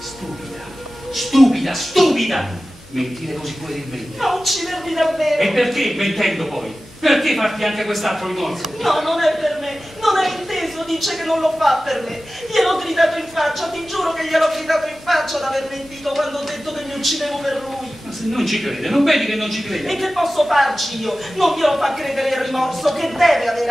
stupida, stupida! Mentire così puoi rimettere. Ma uccidermi davvero! E perché, mentendo poi? Perché farti anche quest'altro rimorso? No, non è per me, non è inteso, dice che non lo fa per me. Gliel'ho gridato in faccia, ti giuro che gliel'ho gridato in faccia ad aver mentito quando ho detto che mi uccidevo per lui. Ma se non ci crede, non vedi che non ci crede? E che posso farci io? Non glielo fa credere il rimorso che deve avere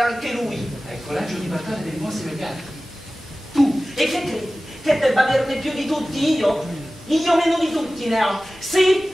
anche lui. Hai il coraggio di parlare dei rimorsi degli altri. Tu! E che credi? Che debba averne più di tutti io? Io meno di tutti ne ho. Sì?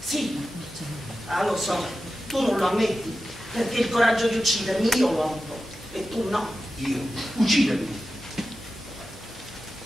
Sì. Ah, lo so, tu non lo ammetti, perché il coraggio di uccidermi io l'ho avuto, e tu no. Io? Uccidermi!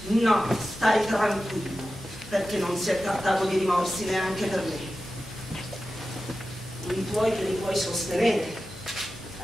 No, stai tranquillo, perché non si è trattato di rimorsi neanche per me. I tuoi che li puoi sostenere,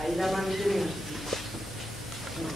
hai da mantenerti. No.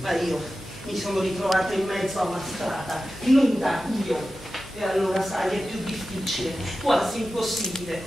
Ma io mi sono ritrovata in mezzo a una strada, nuda, io. E allora, sai, è più difficile, quasi impossibile.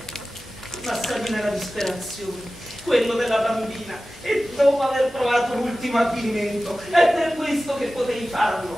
Ma stavi nella disperazione, quello della bambina, e dopo aver provato l'ultimo avvilimento, è per questo che potevi farlo.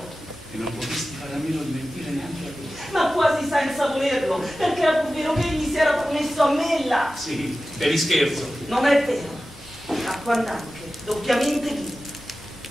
E non potresti fare a meno di mentire neanche a lui. Ma quasi senza volerlo, perché era pur vero che egli si era promesso a me là. Sì, per scherzo. Non è vero, ma quando anche, doppiamente vivo.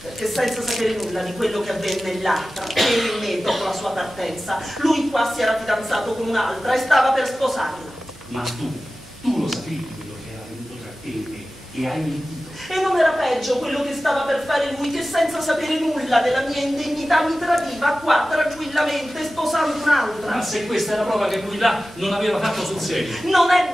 Perché senza sapere nulla di quello che avvenne là, tra te e me dopo la sua partenza, lui qua si era fidanzato con un'altra e stava per sposarla. Ma tu, tu lo sapevi quello che era venuto tra te e me e hai mentito. E non era peggio quello che stava per fare lui che senza sapere nulla della mia indegnità mi tradiva qua tranquillamente sposando un'altra. Ma se questa è la prova che lui là non aveva fatto sul serio. Non è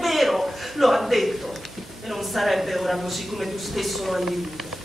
vero, lo ha detto. E non sarebbe ora così come tu stesso lo hai veduto.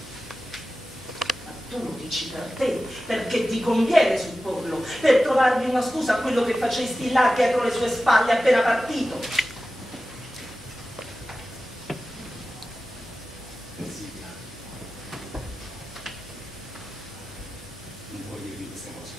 Tu lo dici per te, perché ti conviene supporlo, per trovargli una scusa a quello che facesti là dietro le sue spalle appena partito. Silvia. Non puoi dirmi queste cose.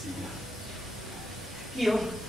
Silvia, Io,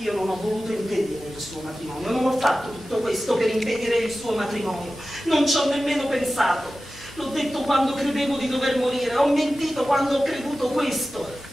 io non ho voluto impedire il suo matrimonio, non ho fatto tutto questo per impedire il suo matrimonio, non ci ho nemmeno pensato. L'ho detto quando credevo di dover morire, ho mentito quando ho creduto questo.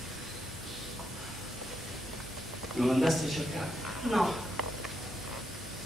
non andasti a cercare. No,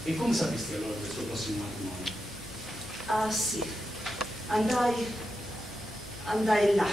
E come sapesti allora del suo prossimo matrimonio? ah sì, andai, andai là,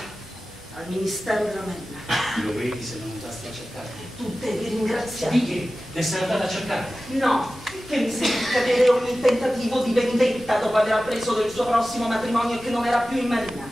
al Ministero della Marina. Lo vedi se non andasti a cercare? Tu devi ringraziarmi. Di che? D'essere andata a cercare? No, che mi sembra cadere ogni tentativo di vendetta dopo aver appreso del suo prossimo matrimonio e che non era più in marina.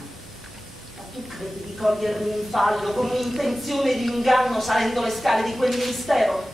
Ma tu credi di cogliermi in fallo con un'intenzione di inganno salendo le scale di quel ministero?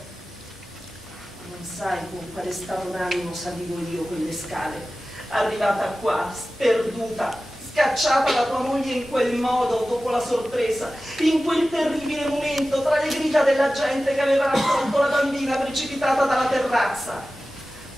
Non sai con quale stato d'animo salivo io quelle scale. Arrivata qua, sperduta, scacciata da tua moglie in quel modo dopo la sorpresa, in quel terribile momento tra le grida della gente che aveva raccolto la bambina precipitata dalla terrazza.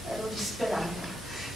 Ero disperata,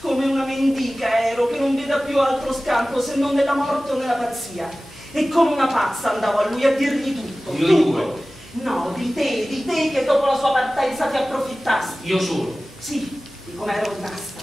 come una mendica ero che non veda più altro scampo se non nella morte o nella pazzia. E come una pazza andavo a lui a dirgli tutto. Io tutto. due. No, di te, di te che dopo la sua partenza ti approfittasti. Io solo. Sì, di come ero rimasta.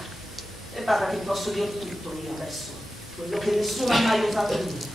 E guarda che posso dire tutto io adesso, quello che nessuno ha mai osato dire.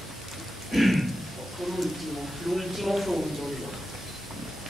Ecco l'ultimo, l'ultimo fondo io.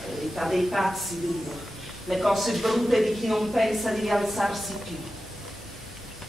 La verità dei pazzi dico, le cose brutte di chi non pensa di rialzarsi più.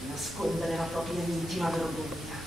Nascondere la propria intima vergogna.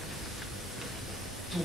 Tu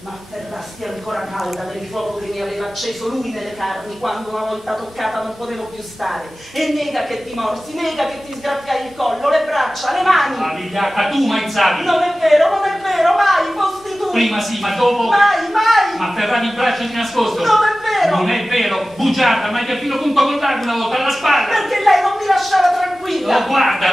ma afferrasti ancora calda del fuoco che mi aveva acceso lui nelle carni quando una volta toccata non potevo più stare. E nega che ti morsi, nega che ti sgraffiai il collo, le braccia, le mani. Ah, vigliacca, tu maizzavi! Non è vero, non è vero, mai, fosti tu. Prima sì, ma dopo... Mai, mai. Ma afferravi il braccio di nascosto! Non è vero. Non è vero! Bugiarda, ma hai perfino punto con l'arco una volta alla spalla! Perché lei non mi lasciava tranquilla. Oh, guarda,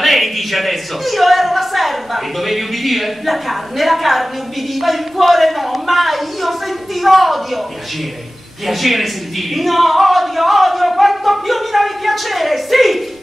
lei dice adesso! Io ero la serva. E dovevi ubbidire? La carne, la carne ubbidiva, il cuore no, mai, io sentivo odio. Piacere, piacere sentivi! No, odio, odio, quanto più mi davi piacere, sì!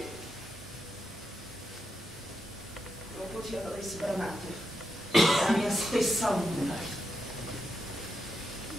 Lo così avrei sbranato, la mia stessa volontà.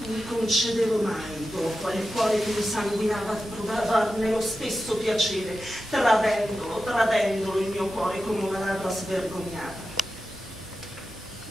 Mi concedevo mai, dopo, al cuore che mi sanguinava di provarne lo stesso piacere, tradendolo, tradendolo il mio cuore come una ladra svergognata.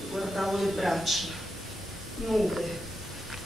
E guardavo le braccia, nude,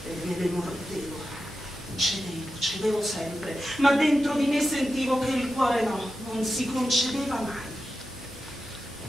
e me le mordevo. Cedevo, cedevo sempre, ma dentro di me sentivo che il cuore no, non si concedeva mai.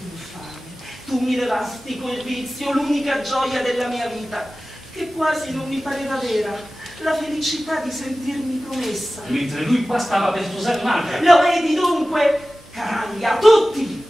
Infame, tu mi levasti quel vizio, l'unica gioia della mia vita, che quasi non mi pareva vera, la felicità di sentirmi promessa. Mentre lui qua stava per sposare un'altra. Lo vedi dunque, canaglia, tutti!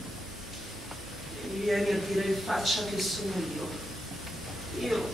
E mi vieni a dire in faccia che sono io. Io,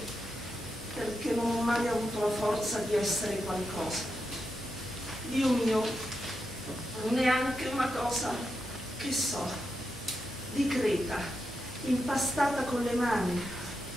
perché non ho mai avuto la forza di essere qualcosa. Dio mio, neanche una cosa che so, di creta, impastata con le mani,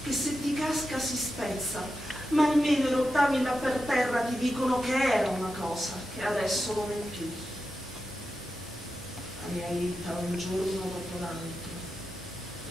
che se ti casca si spezza, ma almeno i rottami là per terra ti dicono che era una cosa, che adesso non è più. La mia vita un giorno dopo l'altro,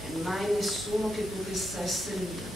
e mai nessuno che potesse essere mio.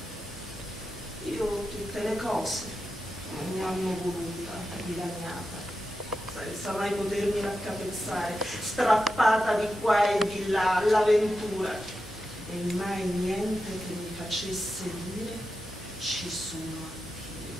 Io tutte le cose mi hanno voluta, dilaniata, senza mai potermi raccapezzare, strappata di qua e di là all'avventura, e mai niente che mi facesse dire ci sono anch'io.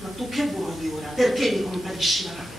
Ma tu che vuoi ora? Perché mi comparisci davanti?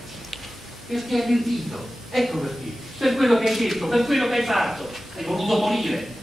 Perché hai mentito. Ecco perché. Per quello che hai detto, per quello che hai fatto. Hai voluto morire.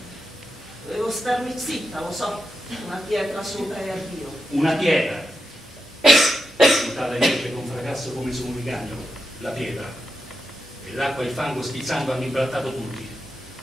Dovevo starmi zitta, lo so, una pietra sopra e addio. Una pietra. Buttata invece con fracasso come su un ricagno. La pietra. E l'acqua e il fango schizzando hanno imbrattato tutti.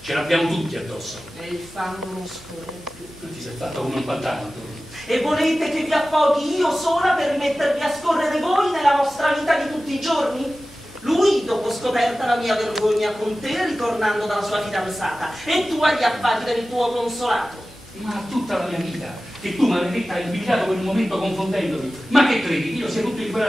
Ce l'abbiamo tutti addosso. E il fango non scorre più. Tu ti sei fatta come un pantano attorno. E volete che vi affoghi io sola per mettervi a scorrere voi nella vostra vita di tutti i giorni? Lui, dopo scoperta la mia vergogna con te, ritornando dalla sua fidanzata, e tu agli affari del tuo consolato. Ma tutta la mia vita, che tu maledetta hai per un momento confondendomi. Ma che credi? Io sia tutto in quella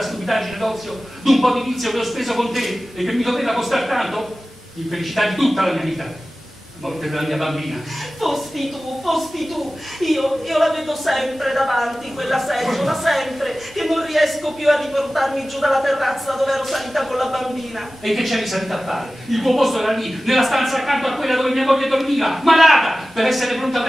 stupidaggine d'ozio d'un po' di vizio che ho speso con te e che mi doveva costare tanto? L'infelicità di tutta la mia vita. La morte della mia bambina. Fosti tu, fosti tu, io, io la vedo sempre davanti, quella seggiola, sempre, che non riesco più a riportarmi giù dalla terrazza dove ero salita con la bambina. E che c'eri salita a fare? Il tuo posto era lì, nella stanza accanto a quella dove mia moglie dormiva, malata, per essere pronta ad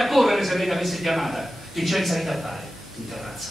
accorrere se lei l'avesse chiamata. Che c'eri salita a fare in terrazza?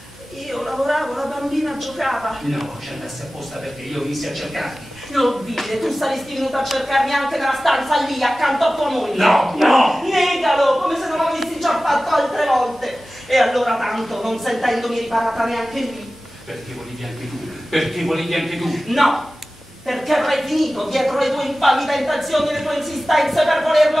Io lavoravo, la bambina giocava. No, ci andassi apposta perché io venissi a cercarti. Non vide, tu saresti venuta a cercarmi anche nella stanza lì, accanto a tua moglie. No, no! Negalo, come se non l'avessi già fatto altre volte. E allora tanto, non sentendomi riparata neanche lì. Perché volevi anche tu? Perché volevi anche tu? No, perché avrei finito dietro le tue infami tentazioni e le tue insistenze per volerlo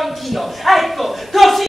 anch'io. Ecco, così